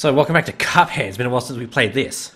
So, welcome back to Cuphead. It's been a while since we played this.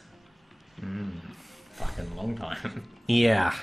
Fucking long time. Yeah.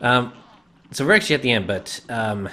Um, so we're actually at the end, but um,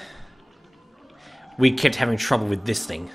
we kept having trouble with this thing.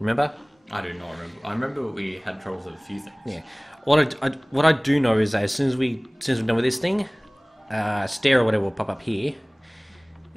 Remember? I do not remember. I remember we had troubles with a few things. Yeah. What I, I- what I do know is that as soon as we as soon as we're done with this thing, uh, stair or whatever will pop up here,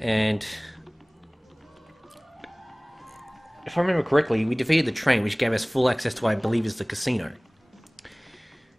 and if I remember correctly, we defeated the train, which gave us full access to what I believe is the casino,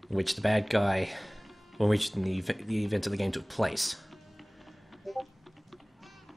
in which the bad guy, when which the the events of the game took place.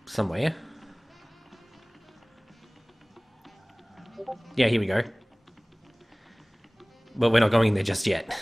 Somewhere. Yeah, here we go. But we're not going in there just yet.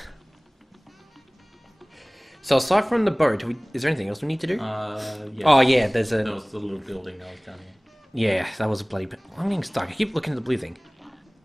So aside from the boat, we, is there anything else we need to do? Uh, yeah. oh yeah, there's a There was the little building that was down here. Yeah, that was a bloody. I'm getting stuck. I keep looking at the blue thing.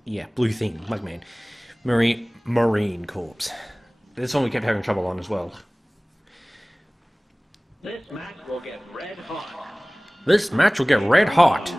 Yeah, blue thing, Mugman, Marine Marine Corps. This one we kept having trouble on as well. This match will get red hot. This match will get red hot.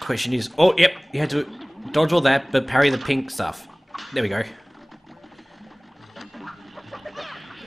Question is, oh yep, you had to dodge all that, but parry the pink stuff. There we go.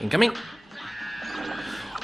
Incoming.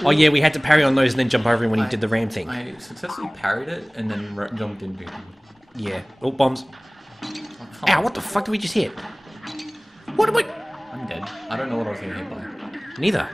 Oh yeah, we had to parry on those and then jump over him when he did the ram thing. I successfully parried it and then jumped into him. Yeah. Oh, bombs. Oh, Ow, what the fuck did we just hit? What am I... I'm dead. I don't know what I was getting hit by. Neither.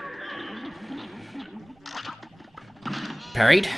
Parried.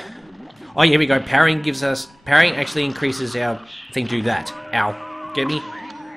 Oh, yeah, here we go. Parrying gives us... Parrying actually increases our thing to do that. Ow. Get me?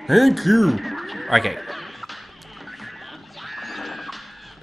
Thank you. Okay.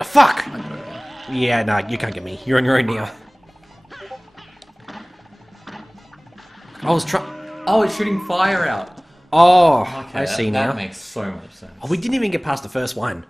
Fuck! Yeah, no, you can't get me. You're on your own now. I was trying... Oh, it's shooting fire out. Oh, Okay, I that, see now. That makes so much sense. Oh, we didn't even get past the first one.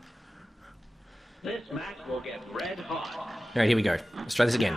This match will get red hot. Alright, here we go. Let's try this again.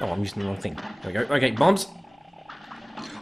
Oh, I'm using the wrong thing. There we go. Okay, bombs.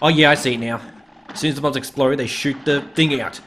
Oh, yeah, I see it now. As soon as the bombs explode, they shoot the thing out.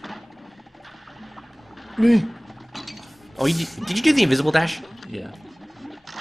Oh, you did, did you do the invisible dash? Yeah.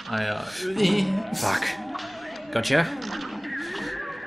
I, uh... Fuck. Gotcha.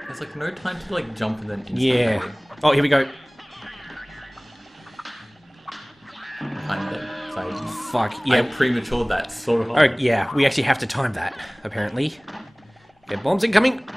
There's like no time to like jump and then instantly. Yeah. Oh, here we go. I'm dead. So I, Fuck. I Yeah. prematured that so hard. Oh, yeah. We actually have to time that, apparently. Okay, bombs incoming.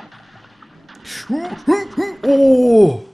Oh!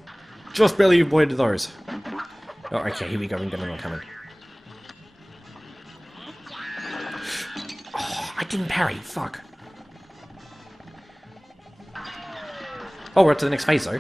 Just barely avoided those. Oh, okay. Here we go. We've got another one coming. Didn't parry. Fuck. Oh, we're up to the next phase, though.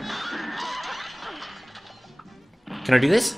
Can I do this?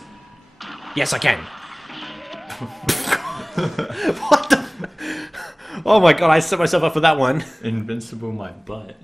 Yes, I can. what the? Oh my god, I set myself up for that one. Invincible my butt.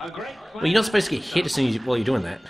A great Well, you're not supposed to get hit as soon as you, while you're doing that.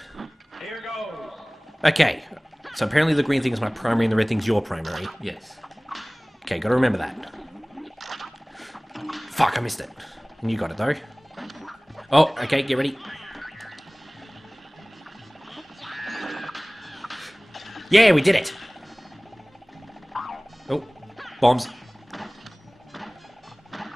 Here goes. Okay, so apparently the green thing is my primary and the red thing's your primary. Yes. Okay, gotta remember that. Fuck, I missed it. And you got it though. Oh, okay, get ready. Yeah, we did it! Oh, bombs.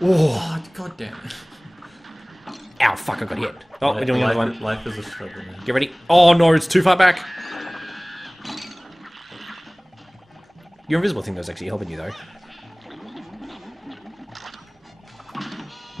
Oh, god damn it. Ow, fuck, I got hit. Oh, we're doing life, another one. Life is a struggle, man. Get ready. Oh no, it's too far back. Your invisible thing was actually helping you though.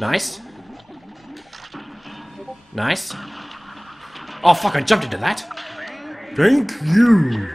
Nice. Nice. Oh fuck, I jumped into that. Thank you.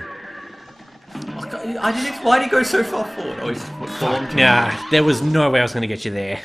Oh, I didn't. Why did he go so far forward? Oh, he's fallen to Nah, there was no way I was going to get you there.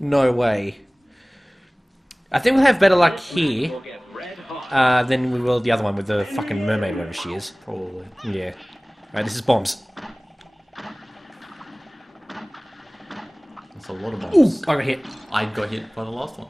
No way. I think we'll have better luck here Will get red hot. uh, than we will the other one with the fucking mermaid, whatever she is. Probably. Yeah. Alright, this is bombs. That's a lot of Ooh. I got hit. I got hit by the last one.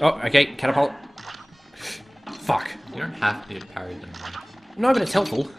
Oh, okay, catapult. Fuck. You don't have to parry them. No, but it's helpful.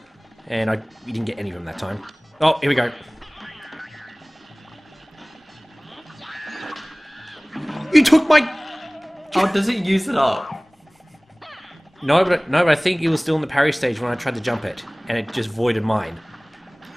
And I we didn't get any of them that time. Oh, here we go. You took my... Oh, does it use it up? No, but no, but I think it was still in the parry stage when I tried to jump it, and it just voided mine.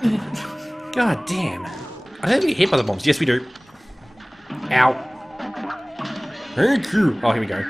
God damn. I don't think we get hit by the bombs. Yes, we do. Ow. Thank you. Oh, here we go.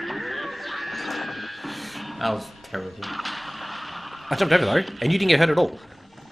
That was terrible. I jumped over though, and you didn't get hurt at all.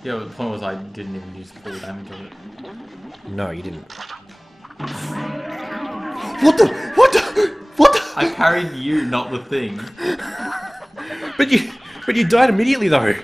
Yeah, but the point was I didn't even use the full damage of it. No, you didn't. What the? What the? What the? I parried you, not the thing. But you, but you died immediately though.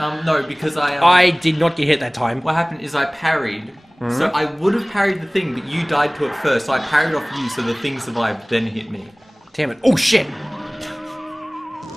Um, no, because I. Um, I did not get hit that time. What happened is I parried. Hmm? So I would have parried the thing, but you died to it first. So I parried off you, so the thing survived, then hit me. Damn it! Oh shit!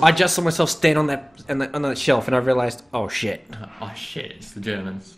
I just saw myself stand on that on that, on that shelf, and I realized, oh shit! Oh shit! It's the Germans.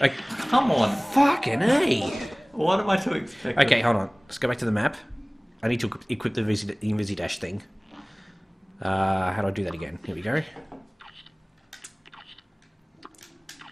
Like, Come on. fucking a. What am I to expect? Okay, hold on. Let's go back to the map. I need to equip- equip the Invisi, the Invisi Dash thing. Uh, how do I do that again? Here we go.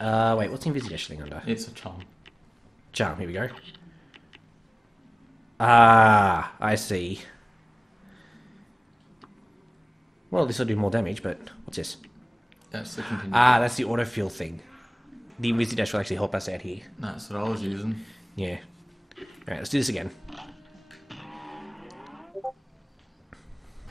Uh, wait, what's the Invisi Dash thing under? It's a charm. Charm, here we go. Ah, I see. Well, this will do more damage, but what's this? That's the continue. Ah, that's the auto autofill thing. The Invisi Dash will actually help us out here. That's what I was using. Yeah. Alright, let's do this again.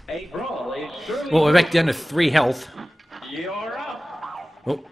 A brawl is. Well, we're back down to three health. You're up. Oh,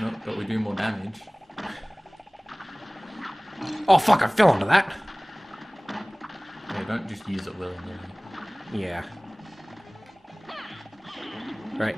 No, but we do more damage. oh fuck, I fell onto that. Yeah, don't just use it willy nilly. Yeah. Right.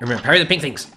Remember, parry the pink things.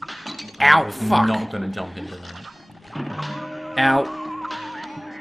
Ow, fuck. I'm not gonna jump into that. Ow.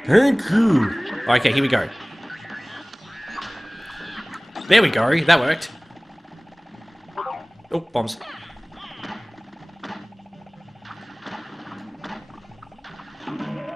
Thank you. Okay, here we go. There we go. That worked. Oh, bombs.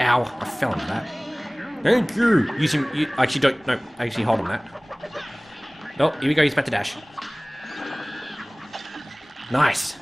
Ow, I fell on that. Thank you. Using, you actually don't, no, actually hold on that. Oh, here we go, he's about to dash. Nice.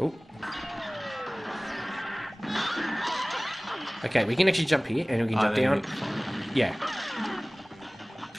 Oh. Okay, we can actually jump here and we can jump down. Yeah.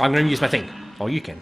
I'm gonna use my thing. Oh, you can.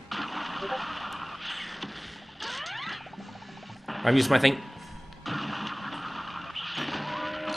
I'm using my thing.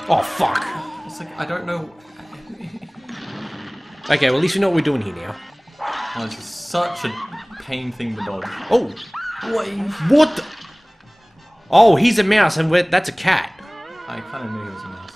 Oh, fuck. It's like I don't know. Okay, well, at least we know what we're doing here now. Oh, it's just such a pain thing to dodge. Oh, What? what the? Oh, he's a mouse and we're, that's a cat. I kind of knew he was a mouse.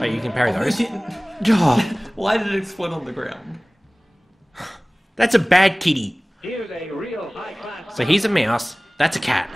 Oh, you can parry those. didn't. Oh, Why did it explode on the ground? that's a bad kitty. Here's a real high class. So he's a mouse. That's a cat.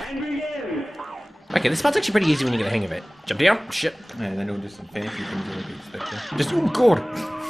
And begin. Okay, this part's actually pretty easy when you get the hang of it. Jump down. Shit. Yeah, then it'll do some fancy things that would be expected. Just oh god.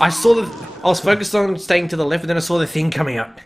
I saw the. I was focused on staying to the left, and then I saw the thing coming up.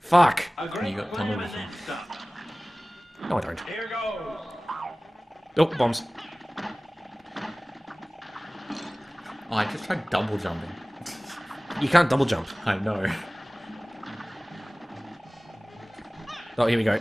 Fuck. A You got plan tunnel of vision. stuff. No, I don't. Here goes. Oh, bombs. Oh, I just tried double jumping. You can't double jump. I know. Oh, here we go.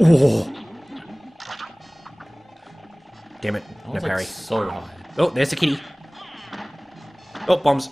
Oh. Damn it. I No like parry. so high. Oh, there's the kitty. Oh, bombs.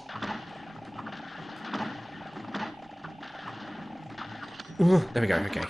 Ooh, there we go, okay.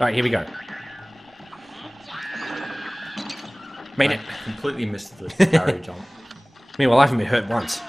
Alright, here we go. Made it. Completely missed the parry jump. Meanwhile, I haven't been hurt once.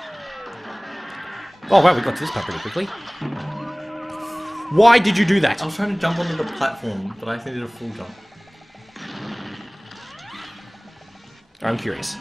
Oh, wow, we got to this part pretty quickly. Why did you do that? I was trying to jump onto the platform, but I actually did a full jump. I'm curious.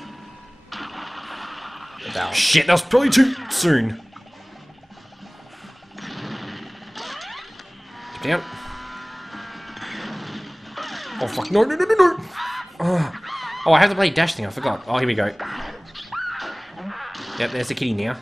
About. Shit, that was probably too soon. Get down. Oh, fuck. No, no, no, no, no. Oh. oh, I have to play dash thing. I forgot. Oh, here we go. Yep, there's the kitty now.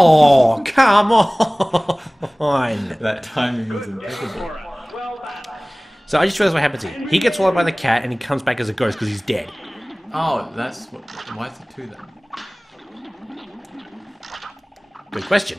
Oh, come on. That timing was impeccable. So I just realized what happens here. He gets swallowed by the cat and he comes back as a ghost because he's dead. Oh, that's what. Why is it two then? Good question.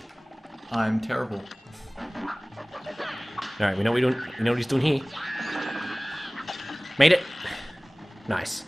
I'm terrible. Alright, we know what, we, doing, we know what he's doing here. Made it. Nice.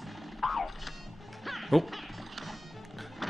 Oh.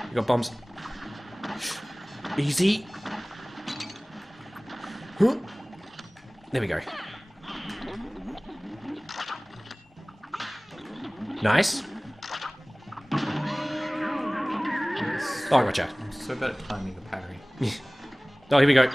You got bombs. Easy. Huh. There we go. Nice. Oh, I gotcha. I'm so bad at timing the parry. Oh, here we go.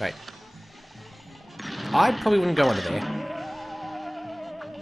Right. I probably wouldn't go under there.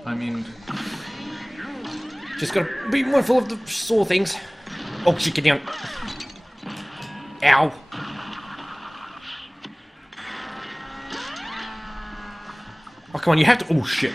I mean, Just gotta be mindful of the sore things. Oh shit, get down. Ow. Oh, come on, you have to. Oh shit.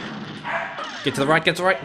Get to the right, get to the right.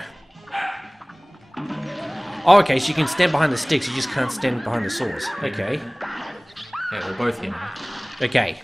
Oh, okay, so you can stand behind the sticks, you just can't stand behind the saws. Okay. yeah, they're both here. Okay.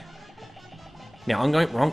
Now I'm going wrong.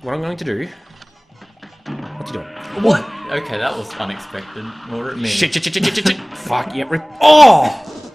What I'm going to do? What's he doing? What? Okay, that was unexpected. More at me. Shit! Shit! Shit! Shit! Shit! Shit! shit. Fuck! Yeah. Rip. Oh!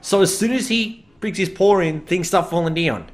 So as soon as he brings his paw in, things start falling down.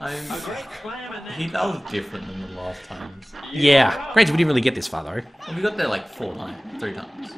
I'm, Great slam he, that was different than the last times. Yeah. Granted, we didn't really get this far though. Well, we got there like four times, three times.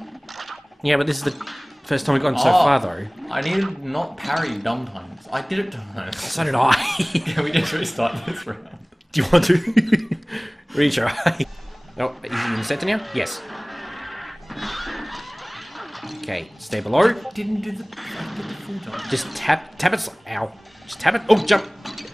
Yeah, but this is the first time we've gotten so Oh. far though. I needed not parry dumb times. I did it dumb times. So did I. yeah, we did restart this round. do you want to retry? Oh, is he in the center now? Yes. Okay, stay below. Didn't do the, the full jump. Just tap, tap it. Ow. Just tap it. Oh, jump.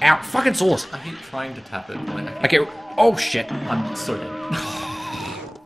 Ow. Fucking sauce. I keep trying to tap it. Okay. Oh shit. I'm so dead.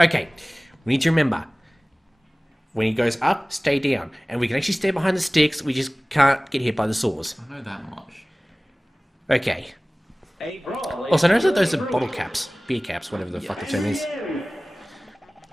Okay. We need to remember. When he goes up, stay down. And we can actually stay behind the sticks, we just can't get hit by the saws. I know that much. Okay. Oh, also, notice that those are bottle caps. Beer caps, whatever the fuck the term is.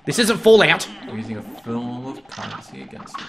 This isn't Fallout. I'm using a film of currency against it.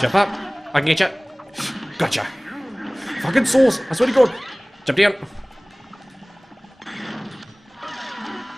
Jump up. I can get you. Gotcha. Fucking sauce. I swear to God. Jump down.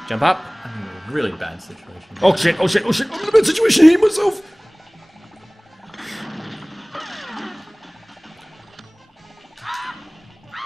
Jump up. I'm in a really bad situation. Oh shit, oh shit, oh shit. I'm in a bad situation here myself.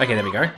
Okay, there we go.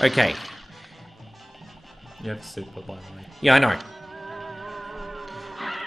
Okay. You have super, by the way. Yeah, I know.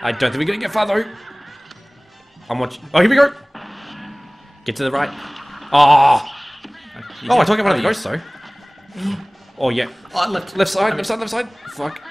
I don't think we're gonna get far though. I'm watching. Oh, here we go. Get to the right. Oh. Oh, I talking about the ghosts though. Oh yeah. Oh, left. Left side, left side, left side. Fuck.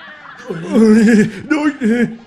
no.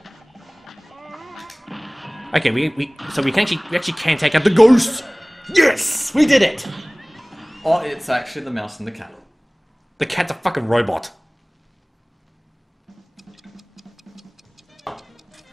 Okay, we, we so we can actually we actually can take out the ghost. Yes, we did it. Oh, it's actually the mouse and the cat. The cat's a fucking robot.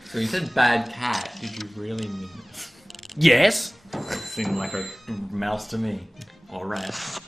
So you said bad cat. Did you really mean it? Yes. It Seemed like a mouse to me. Or rat.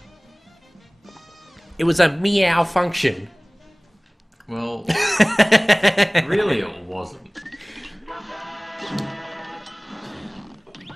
It was a meow function. Well, really it wasn't.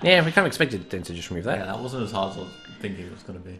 Yeah, we kind of expected them to just remove that. Yeah, that. wasn't as hard as I was thinking it was going to be.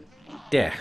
Yeah.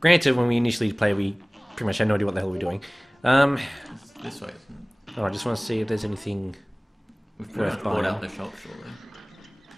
Granted, when we initially played, we pretty much had no idea what the hell we were doing. Um, It's this way, isn't it? oh, I just want to see if there's anything. We've pretty Worth much bought buying. out the shop, surely.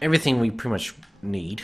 Everything we pretty much need.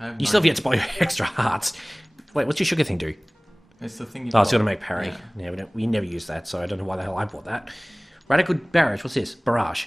Okay, You still have yet to buy your extra hearts. Wait, what's your sugar thing do? It's the thing you Oh, it's bought. gonna make parry. Yeah. Yeah, we, don't, we never use that, so I don't know why the hell I bought that. Radical barrage. What's this? Barrage.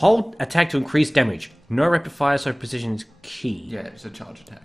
Hold attack to increase damage. No rapid fire, so precision is key. Yeah, it's a charge attack.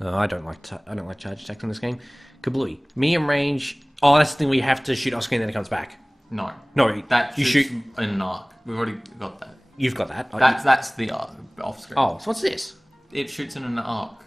Oh, I don't like I don't like charge attacks in this game. Kablooey. Medium range. Oh, that's the thing we have to shoot off screen, then it comes back. No. No, That you shoot. in an arc. We've already got that. You've got that. Oh, That's that's the arc off screen. oh, so what's this? It shoots in an arc.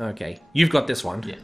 Okay, you've got this one. Yeah.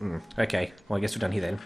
Hmm, okay, well I guess we're done here then.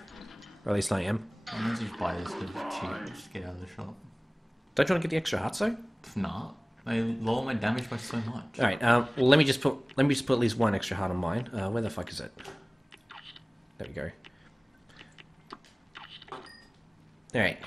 Or at least I am. I might as well just buy this because it's cheap. Just get out of the shop. Don't you want to get the extra hearts though? Nah. They lower my damage by so much. All right. Um, well, let me just put let me just put at least one extra heart on mine. Uh, where the fuck is it? There we go. All right.